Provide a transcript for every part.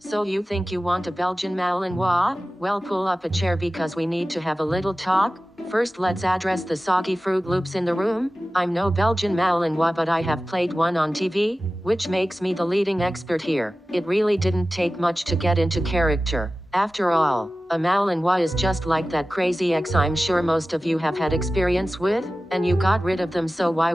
So you think you want a Belgian Malinois? Well pull up a chair because we need to have a little talk. First let's address the soggy Froot Loops in the room. I'm no Belgian Malinois but I have played one on TV, which makes me the leading expert here. It really didn't take much to get into character. After all, a Malinois is just like that crazy ex I'm sure most of you have had experience with, and you got rid of them so why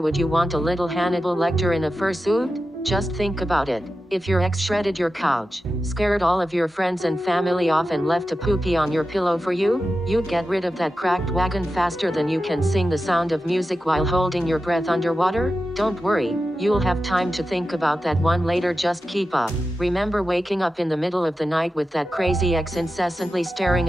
would you want a little Hannibal Lecter in a fursuit? Just think about it. If your ex shredded your couch, scared all of your friends and family off and left a poopy on your pillow for you, you'd get rid of that cracked wagon faster than you can sing the sound of music while holding your breath underwater? Don't worry, you'll have time to think about that one later just keep up. Remember waking up in the middle of the night with that crazy ex incessantly staring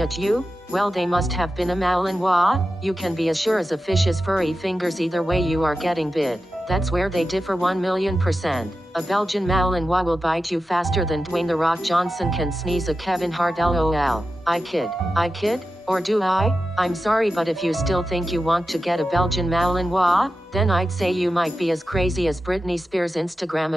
at you? Well they must have been a Malinois, you can be as sure as a fish's furry fingers either way you are getting bit. That's where they differ 1 million percent. A Belgian Malinois will bite you faster than Dwayne The Rock Johnson can sneeze a Kevin Hart lol. I kid. I kid? Or do I? I'm sorry but if you still think you want to get a Belgian Malinois, then I'd say you might be as crazy as Britney Spears' Instagram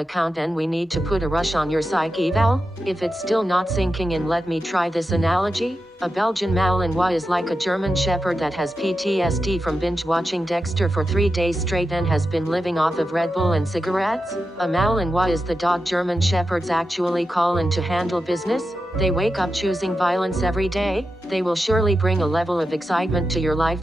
account and we need to put a rush on your psyche eval. If it's still not sinking in let me try this analogy. A Belgian Malinois is like a German Shepherd that has PTSD from binge watching Dexter for three days straight and has been living off of Red Bull and cigarettes. A Malinois is the dog German Shepherds actually call in to handle business. They wake up choosing violence every day. They will surely bring a level of excitement to your life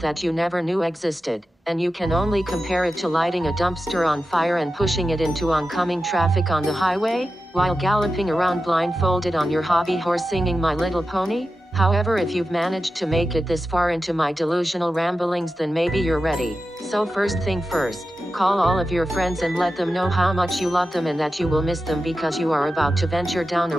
that you never knew existed. And you can only compare it to lighting a dumpster on fire and pushing it into oncoming traffic on the highway, while galloping around blindfolded on your hobby horse singing My Little Pony. However, if you've managed to make it this far into my delusional ramblings, then maybe you're ready. So, first thing first, call all of your friends and let them know how much you love them and that you will miss them because you are about to venture down a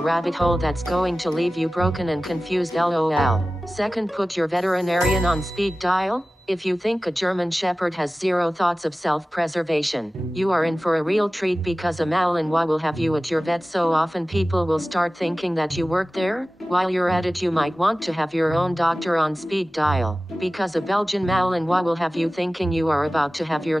rabbit hole that's going to leave you broken and confused. LOL. Second, put your veterinarian on speed dial. If you think a German Shepherd has zero thoughts of self preservation, you are in for a real treat because a Malinois will have you at your vet so often people will start thinking that you work there. While you're at it, you might want to have your own doctor on speed dial, because a Belgian Malinois will have you thinking you are about to have your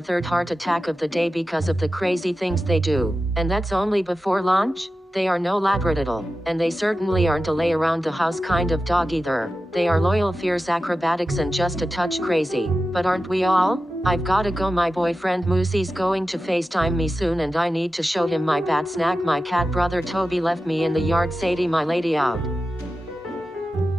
third heart attack of the day because of the crazy things they do. And that's only before lunch? They are no labradoodle, and they certainly aren't a lay around the house kind of dog either. They are loyal, fierce acrobatics and just a touch crazy. But aren't we all? I've gotta go. My boyfriend Moosey's going to FaceTime me soon, and I need to show him my bat snack. My cat brother Toby left me in the yard. Sadie, my lady, out.